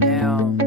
Damn.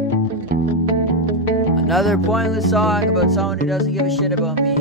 Another pointless song about someone who doesn't give a shit about me.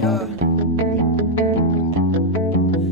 Yeah.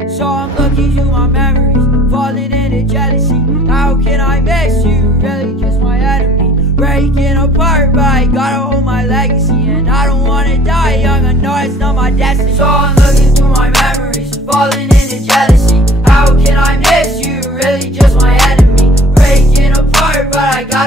So I'm looking through my memories, falling into jealousy. How can I miss you? Really, just my enemy. Breaking apart, but I gotta hold my legacy. And I don't wanna die young, I know it's not my destiny. So I'm looking through my memories, falling into jealousy. How can I miss you? Really, just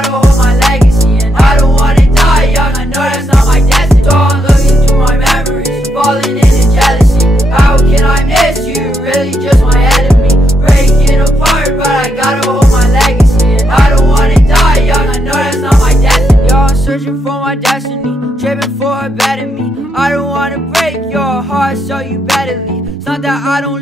gotta hold my legacy. And I don't wanna die young, I know that's not my destiny. So I'm looking through my memories, falling into jealousy. How can I miss you? Really, just my enemy. Breaking apart, but I gotta hold my legacy. And I don't wanna die young, I know that's not my destiny. I'm searching for my destiny, dreaming for a better me. I don't wanna break your heart, so you better leave. It's not that I don't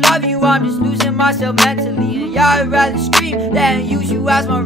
love you, I'm just losing myself mentally. And yeah, I'd rather scream than use you as my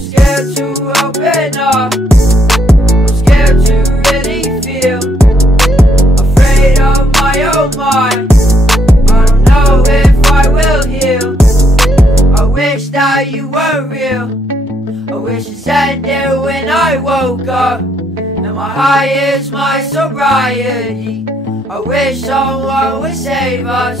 High is my sobriety. I wish someone would save us.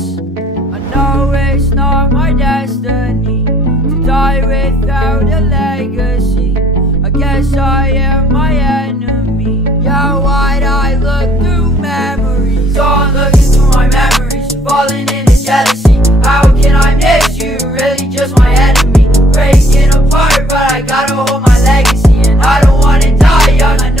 I know it's not my destiny to die without a legacy. I guess I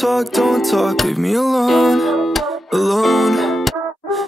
talk, don't talk. Leave me alone, alone.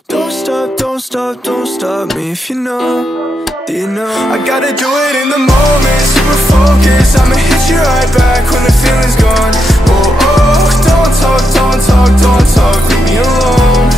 Don't stop, don't stop, don't stop me if you know. Do you know? I gotta do it in the moment, super focused. I'ma hit you right back when the feeling's gone. Oh, oh, don't talk, don't talk, don't talk. Leave me alone,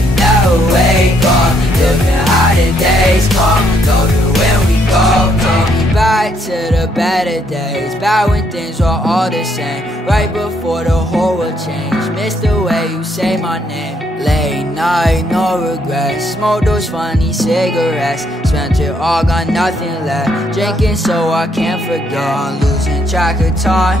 feelings were all the same. Right before the whole world changed. Miss the way you say my name. Late night, no regrets. Smoke those funny cigarettes. Spent it all, got nothing left. Drinking so I can't forget. I'm losing track of time.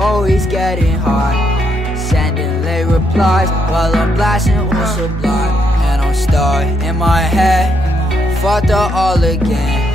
Always getting high. Sending late replies while I'm blasting on sublime. And I'm stuck in my head. Fucked up all again.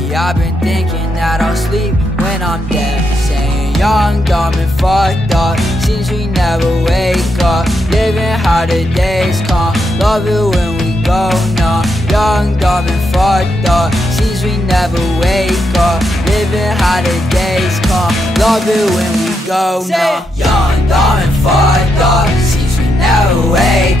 Lately I've been thinking that I'll sleep when I'm dead. Saying young, dumb, and fucked up. Seems we never wake up. Living how the days come. Love it when we go numb. Young, dumb, and fucked up. Seems we never wake up. Living how the days come. Love it when we go numb. Young, dumb, and fucked up. Seems we never wake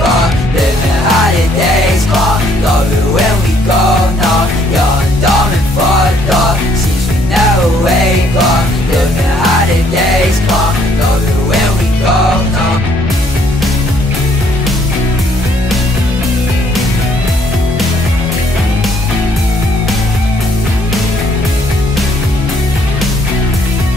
up. Living how the days come. Love it when we go numb.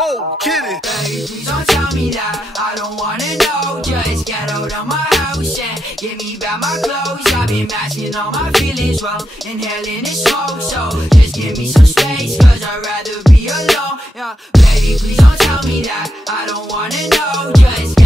Oh, kitty. Please don't tell me that I don't wanna know. Just get out of my house and give me back my clothes. I've been masking all my feelings while inhaling the smoke. So just give me some space, cause I'd rather be alone. Yeah, baby, please don't tell me that I don't wanna know. Just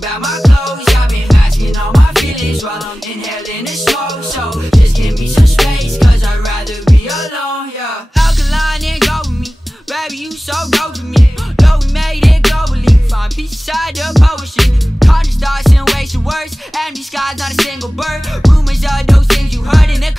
back my clothes. I've been masking all my feelings while I'm in the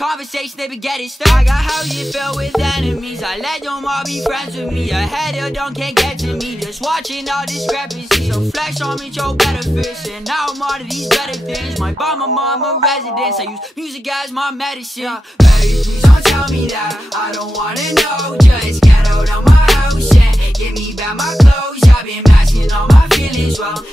conversation, they be getting stirred. I got houses filled with enemies. I let them all be friends with me. A hater don't can't get to me. Just watching all discrepancies. So flex on me, your benefits. And now I'm on to these better things. My buy my mom mama residence. I use music as my medicine. Baby, please don't tell me that. I don't wanna know. Just get out of my house and give me back my clothes. I've been masking all my feelings while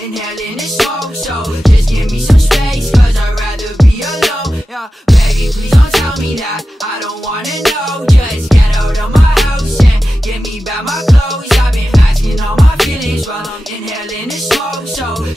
inhaling the smoke. So just give me some space, cause be Yeah, baby, please don't tell me that. I don't wanna know. Just get out of my house and give me back my clothes. I've been masking all my feelings while I'm inhaling the smoke. So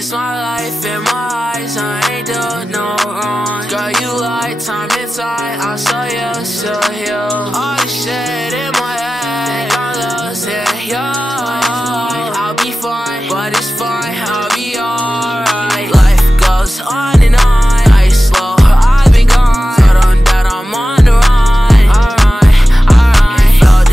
This my life in my eyes, I ain't do no wrong. Girl, you like time to time, I saw you still here. The shit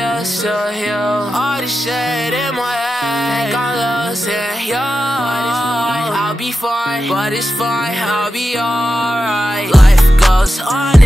you still here. All this shit in my head, think I'm lost in you. I'll be fine, but it's fine, I'll be alright. Life goes on,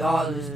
dollars.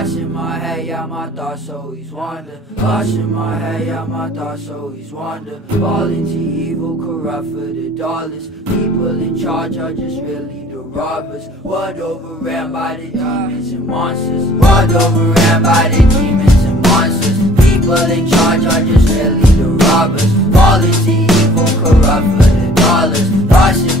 In my head, yeah, my thoughts always wander. Lost in my head, yeah, my thoughts always wander. Falling to evil, corrupt for the dollars. People in charge are just really the robbers. World overran by the demons and monsters. World overran by the demons and monsters. People in charge are just really the robbers. Falling to evil, corrupt for the dollars. Lost in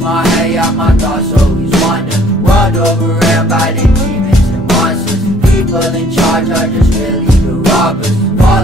my head, yeah, my thoughts always wander. World overran by the demons. People in charge are just really the robbers.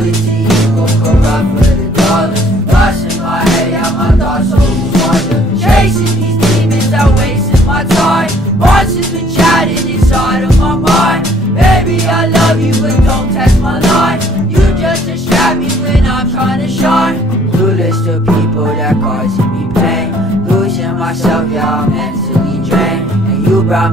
To evil, corrupt for the dollars. Lost in my head, yeah, my thoughts always wander. Chasing these demons, I'm wasting my time. Monsters been chatting inside of my mind. Baby, I love you, but don't test my line. You just distract me when I'm trying to shine. Clueless to people that causing me pain. Losing myself, yeah, I'm mentally drained. And you brought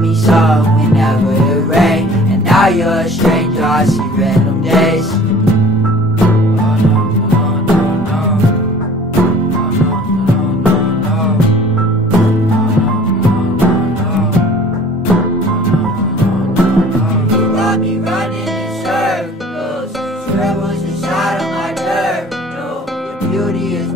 me rained. Now a stranger, I see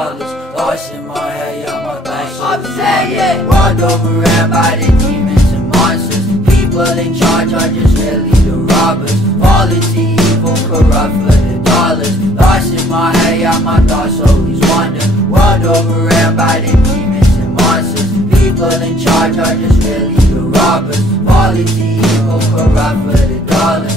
dollars. Lost in my head, yeah, my thoughts. I'm saying, world overran by the demons and monsters. People in charge are just really the robbers. Falling to evil, corrupt for the dollars. Lost in my head, yeah, my thoughts always wander. World overran by the demons and monsters. People in charge are just really the robbers. Falling to evil, corrupt for the dollars.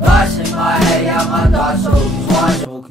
Lost in my head, yeah, my thoughts always wander.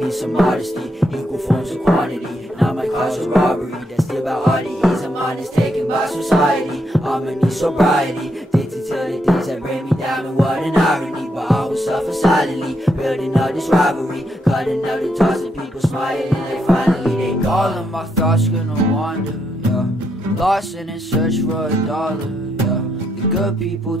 Need some modesty, equal forms of quantity. Now my cause a robbery that's still about all the ease of mine is taken by society. Harmony, sobriety, addicted to tell the things that bring me down, and what an irony. But I will suffer silently, building up this rivalry, cutting out the toss of people smiling like finally they go. All of my thoughts gonna wander, yeah. Lost in search for a dollar, yeah. The good people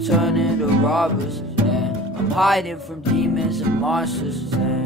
turn into robbers, yeah. I'm hiding from demons and monsters, yeah.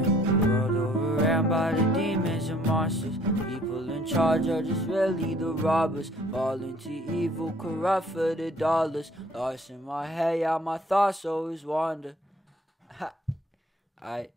Overran by the demons and monsters. People in charge are just really the robbers. Falling to evil, corrupt for the dollars. Lost in my head, yeah, my thoughts always wander. Ha. I.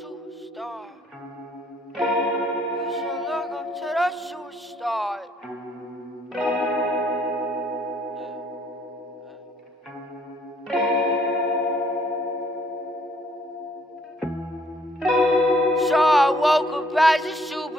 Superstar. You should look up to the superstar.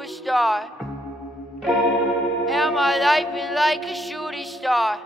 Superstar. And my life been like a shooting star.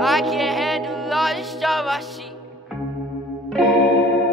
I can't handle all the stuff I see.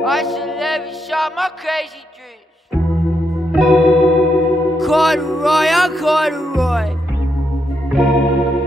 I celebrity shot my crazy dreams. Corduroy, I'm corduroy.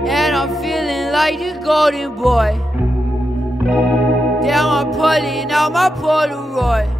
And I'm feeling like the golden boy. Damn, I'm pulling out my Polaroid.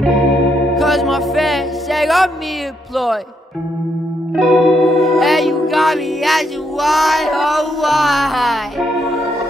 Cause my friends say got me employed. And you got me asking why, oh why?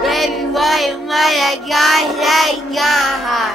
Baby, why am I that guy, that guy?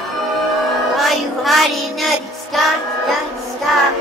Why you hiding at the sky, that sky?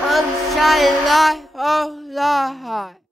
Oh, you try to lie, oh lie.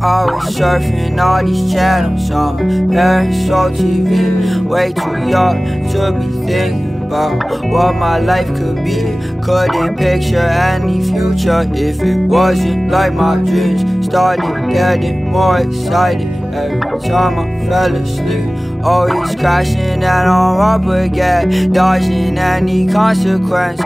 I was surfing all these channels on parents' old TV. Way too young to be thinking about what my life could be. Couldn't picture any future if it wasn't like my dreams. Started getting more excited every time I fell asleep. Always crashing and I'm up again, dodging any consequence.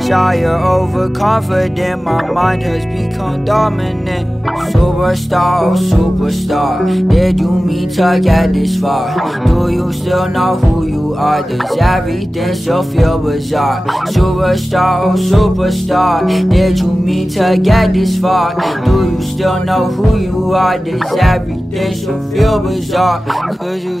Shy or overconfident, my mind has become dominant. Superstar, superstar, did you mean to get this far? Do you still know who you are? Does everything still feel bizarre? Superstar, superstar, did you mean to get this far? Do you still know who you are? Does everything still feel bizarre? Could you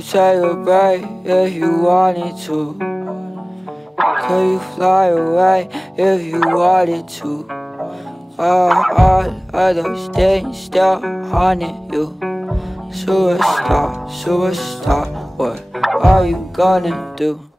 take a break if you wanted to? Could you fly away if you wanted to? Are all of those things still haunting you? Superstar, superstar, what are you gonna do?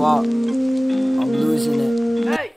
Fuck. I'm losing it. Hey,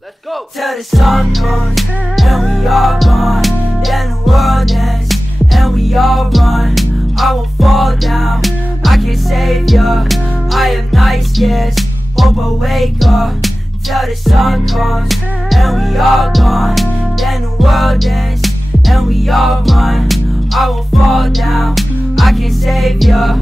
let's go. Till the sun comes and we all gone. Then the world ends and we all run. I won't fall down. I can save ya. I have night scares. Hope I wake up till the sun comes and we all gone. Then the world ends and we all run. I won't fall down. I can save ya.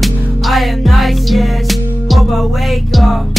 I have night scares. Hope I wake up.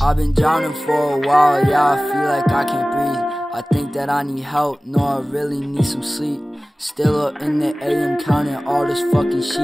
I've been drowning for a while, yeah, I feel like I can't breathe. I think that I need help, no, I really need some sleep. Still up in the AM counting all this fucking sheep.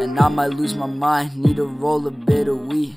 And I might lose my mind, need to roll a bit of weed.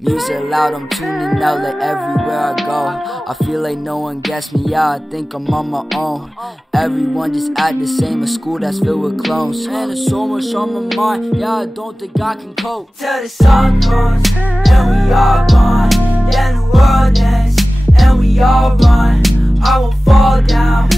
Music loud, I'm tuning out like everywhere I go. I feel like no one gets me, yeah, I think I'm on my own. Everyone just act the same, a school that's filled with clones. And there's so much on my mind, yeah, I don't think I can cope. till the sun comes and we all gone. Then the world ends and we all run. I won't fall down.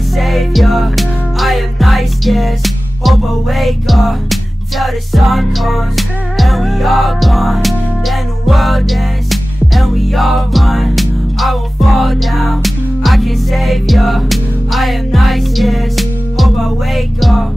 Save ya. I am night scares. Hope I wake up till the sun comes and we all gone. Then the world ends and we all run. I won't fall down. I can save ya. I am night scares. Hope I wake up.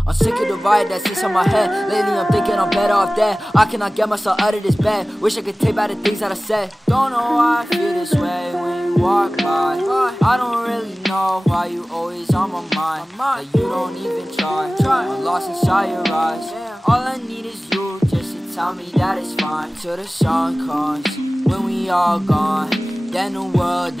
I'm sick of the riot that sits on my head. Lately, I'm thinking I'm better off dead. I cannot get myself out of this bed. Wish I could take back the things that I said. Don't know why I feel this way walk by. I don't really know why you always on my mind. Like you don't even try. I'm lost inside your eyes. All I need is you just to tell me that it's fine. Till the sun comes when we all gone. Then the world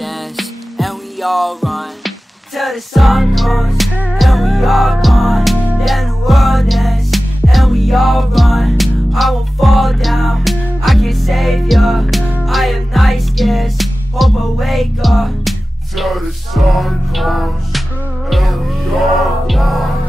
ends and we all run. till the sun comes and we all gone. Then the world ends and we all run. I won't fall down. I can save ya. I am nice, scares. Hope I wake up. till the sun comes and we all gone.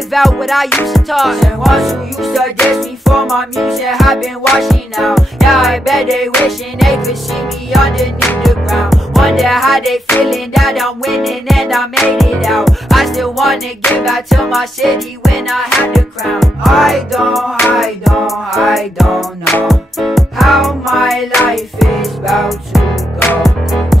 what I used to talk And ones who used to diss me for my music have been watching now Yeah, I bet they wishing they could see me underneath the ground. Wonder how they feeling that I'm winning and I made it out. I still wanna get back to my city when I had the crown. I don't, I don't, I don't know How my life is about to go.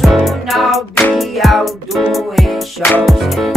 Soon I'll be out doing shows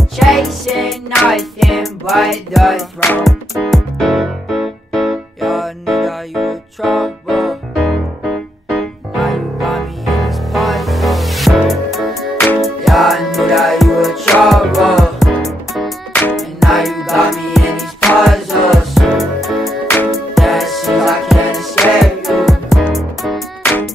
chasing nothing but the throne. Yeah, I knew that you would try.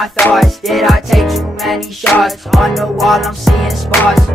my thoughts. Did I take too many shots? On the wall I'm seeing spots.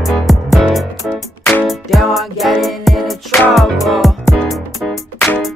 Now I'm getting into trouble.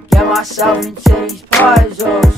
Get myself into these puzzles.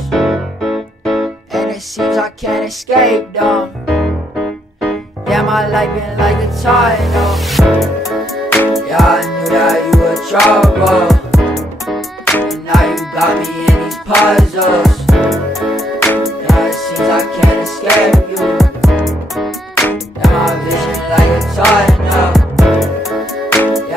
And it seems I can't escape them Yeah, my life been like a title